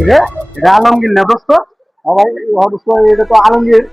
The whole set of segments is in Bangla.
এটা আলমগীর না দোস্ত দোস্ত এটা তো আলমগীর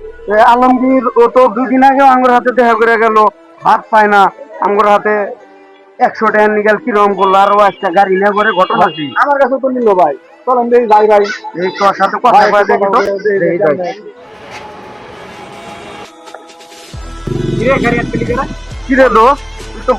আলমগীর ও তো দুদিন আগে আমার হাতে দেখা করে গেল হাত পায় না। হাতে একশো টাকা নিকাল কিরম করল আর একটা গাড়ি নিয়ে করে ঘটনা কি আমার কাছে তো নিল ভাই। চলেন দেখি যাই ভাই। এই তোর সাথে কথা দেখি তো। বলে দেখি। কেমনে। কিরে দো তো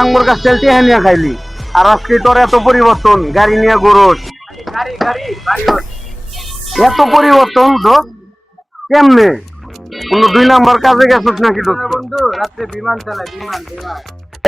আঙ্গুর গাছ চালতে হ্যাঁ নিয়ে খাইলি। আর আজকে তোর এত পরিবর্তন গাড়ি নিয়ে গরস এত পরিবর্তন কেমনে? কোন দুই নাম্বার কাজে গেছিস নাকি দোস্ত? রাত্রে বিমান চালায় বিমান বিমান।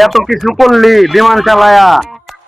এত কিছু করলি বিমান চালায়া।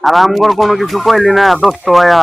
আর আমগর কোনো কিছু কইলি না দোস্ত ভাইয়া।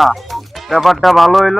ব্যাপারটা ভালো হইল।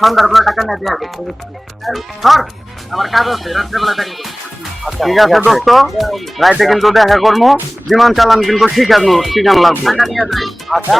সন্ধ্যার পর টাকা না দেয়া আমার কাজ আছে রাত্রে টাকা ঠিক আছে দোস্ত। রাইতে কিন্তু দেখা করব বিমান চালান কিন্তু শিখানো শিখান লাগবে। নিয়ে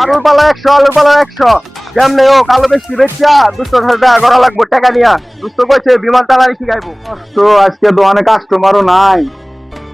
আলুর পালা একশো আলুর পালা একশো। কেমনে ও কালো বেশি বেচা দুশো টাকা করা লাগবো টাকা নিয়া। দুশো কইছে বিমান চালানি শিখাইবো। তো আজকে দোকানে কাস্টমারও নাই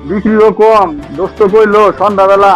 বিক্রিও কম দোস্ত কইলো সন্ধ্যাবেলা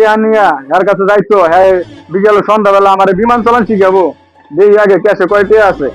ইয়া নিয়া যার কাছে যাইতো হ্যাঁ বিকেল সন্ধ্যাবেলা আমার বিমান চালান শিখাবো দেখি আগে ক্যাশে কয়তে আছে।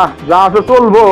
আহ যা আছে চলবো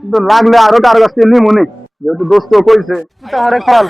কিন্তু লাগলে আরও কারও কাছ থেকে নিমুনি যেহেতু দোস্ত কইছে আরে ফল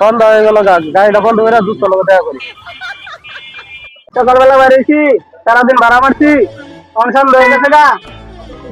সন্ধ্যা হয়ে গেল গাড়িটা বন্ধ করে দুধ চলো দেখা করি। সকালবেলা বেরিয়েছি সারাদিন ভাড়া মারছি অনশন হয়ে গেছে গা।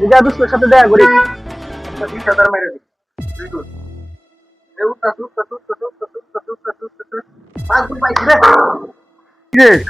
দিদা দুধের সাথে দেখা করি।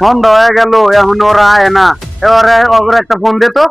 সন্ধ্যা হয়ে গেল এখন ওরা আয় না। এবারে ওর একটা ফোন দে তো।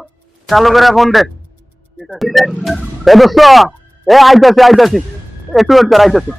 চালু করে ফোন দে। দোস্ত এ আইতাছি আইতাছি। একটু ওয়েট কর আইতাছি।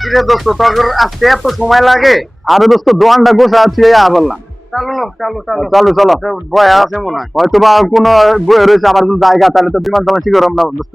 কিরে দোস্ত তোর আসতে এত সময় লাগে? আরে দোস্ত দোকানটা গোছা আছে আ বললাম। চালু চালু চালু। চলো ভয় আছে মনে হয়। হয়তো বা কোনো বই রয়েছে আমার কোনো জায়গা তাহলে তো বিমান চালানো শিখরম না দোস্ত।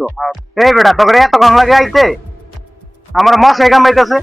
এই বেটা তোকে এতক্ষণ লাগে আইতে? আমার মশাই কামাইতেছে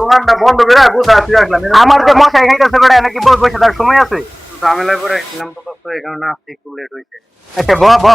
দোকানটা বন্ধ করে গুছা আছে রাখলাম আমার যে মশাই খাইতেছে বেটা নাকি বই বসে তার সময় আছে? ঝামেলায় পরে ছিলাম তো দোস্ত এই কারণে আসতে একটু লেট হয়েছে। আচ্ছা ব ব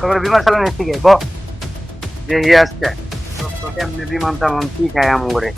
তোর বিমান চালানো শিখে ব। যে আসছে কেমনে বিমান চালান কি খায় আম করে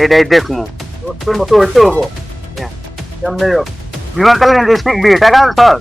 এইটাই দেখমু। দোস্তর মতো হইতে হব কেমনে বিমান চালানো যে শিখবি টাকা সর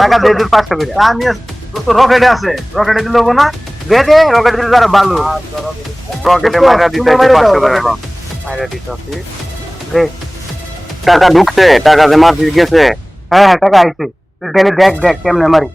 টাকা দিয়ে দিন পাঁচশো করে। তা নিয়ে রকেটে আছে। রকেটে দিলে হব না? দে দে রকেট দিলে তারা ভালো। রকেটে দোস্ত, মাইরা দিতে পাঁচশো করে। মাইরা দিতে দে। টাকা ঢুকছে টাকা যে মারছিস গেছে। হ্যাঁ হ্যাঁ টাকা আইছে। তুই তাহলে দেখ দেখ কেমনে মারি।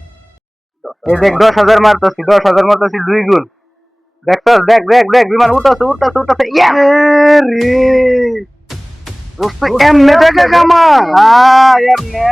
এই দেখ দশ হাজার মারতেছি দশ হাজার মারতেছি দুই গুণ। দেখছস দেখ দেখ দেখ বিমান উঠতেছে উঠতেছে উঠতেছে ইয়া! রে! দোস্ত এমনে কামা হ্যাঁ এমনে।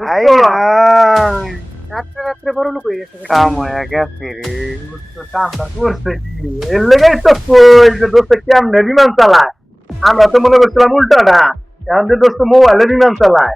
হাই হাই রাত্রে রাত্রে বড় লোক হয়ে গেছে। কাম হয়ে গেছে রে। দোস্ত কামটা করছে কি? এর লেগেই তো কই যে দোস্ত কেমনে বিমান চালায়? আমরা তো মনে করছিলাম উল্টাটা। এখন যে দোস্ত মোবাইলে বিমান চালায়।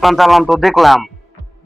ফোন চালাম তো দেখলাম।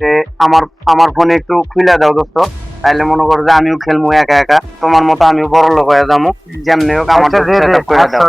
যে আমার আমার ফোনে একটু খুলে দাও দোস্ত। তাইলে মনে করো যে আমিও খেলব একা একা। তোমার মতো আমিও বড় লোক হয়ে যাব যেমনি হোক আমার সেটআপ করে দাও।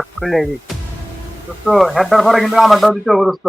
দোস্ত হেডার পরে কিন্তু আমারটাও দিতে হবে দোস্ত।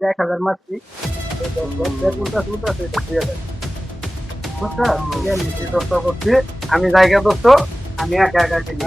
এক হাজার মারছি। আমি জায়গা দোস্ত আমি একা একা খেলি।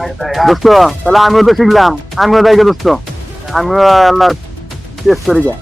দোস্ত তাহলে আমিও তো শিখলাম। আমিও জায়গা দোস্ত। আমিও আল্লাহ টেস্ট করি যাই।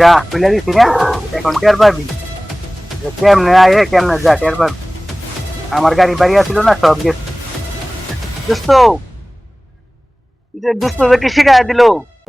যা খুলে দিছি না? এখন টের পাবি। কেমনে আয়ে কেমনে যা টের পাবি। আমার গাড়ি বাড়ি আসছিল না সব গেছে। দোস্ত যে শিখাই দিল?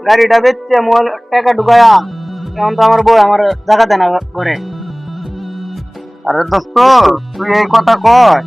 গাড়িটা বেচছে মোবাইল টাকা ঢুকায়া। এখন তো আমার বই আমার জায়গা দেনা করে আরে দোস্ত তুই এই কথা কয়।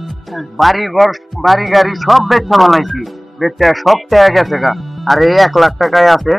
বাড়ি ঘর বাড়ি গাড়ি সব বেচতে বানাইছি। বেচতে সব টাকা গেছে গা। আর এই এক লাখ টাকায় আছে।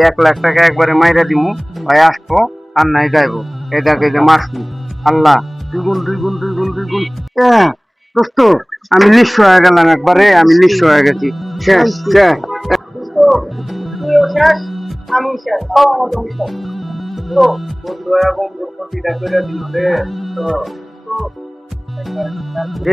এক লাখ টাকা একবারে মাইরা দিমু ভাই আসব আর নাই যাইবো। এই দেখে যে মাসু আল্লাহ দুই গুণ দুই গুণ দুই গুণ দুই গুণ আহ, দোস্ত আমি নিঃস্ব হয়ে গেলাম একবারে আমি নিঃস্ব হয়ে গেছি।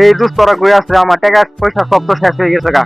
এই দুস্তরা কই আসছে আমার টাকা পয়সা সব তো শেষ হয়ে গেছে গা।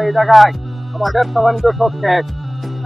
এই জায়গায় ব্যবসা বাণিজ্য সব শেষ।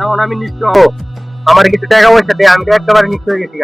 এখন আমি নিশ্চ আমার কিছু টাকা পয়সা দিয়ে আমি তো একেবারে নিশ্চ হয়ে গেছি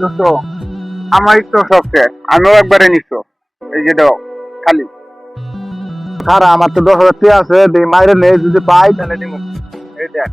দোস্ত আমার তো সব শেষ। আমিও একবারে নিশ্চ এই যে দাও খালি। আমার তো দশ হাজার আছে মাইরে নেই যদি পাই তাহলে দিব। এই দেখ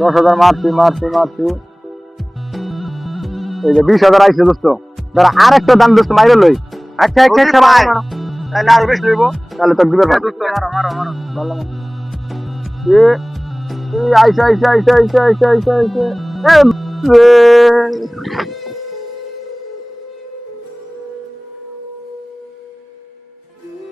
দশ হাজার মারছি মারছি মারছি। এই যে বিশ হাজার আইছে দোস্ত। দাঁড়া আর একটা দাম দোস্ত মাইরে লই। আচ্ছা আচ্ছা আচ্ছা ভাই। তাহলে আরও বেশি লইব। তাহলে তো দিবে হ্যাঁ, দোস্ত মারো মারো মারো।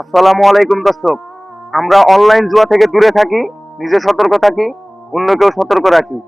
আসসালামু আলাইকুম, দর্শক। আমরা অনলাইন জুয়া থেকে দূরে থাকি, নিজে সতর্ক থাকি, অন্যকেও সতর্ক রাখি।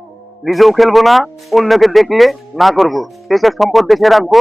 নিজেও খেলব না, অন্যকে দেখলে না করব। দেশের সম্পদ দেশে রাখব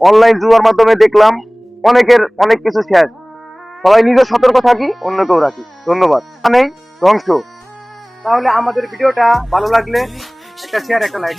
অনলাইন জুয়ার মাধ্যমে দেখলাম অনেকের অনেক কিছু শেষ সবাই নিজের সতর্ক থাকি অন্য কেউ রাখি। ধন্যবাদ। নেই ধ্বংস। তাহলে আমাদের ভিডিওটা ভালো লাগলে একটা শেয়ার একটা লাইক